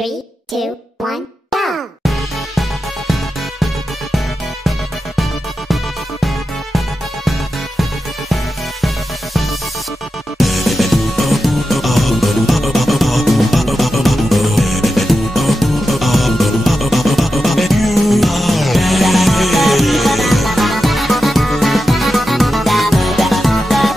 Three, two, one.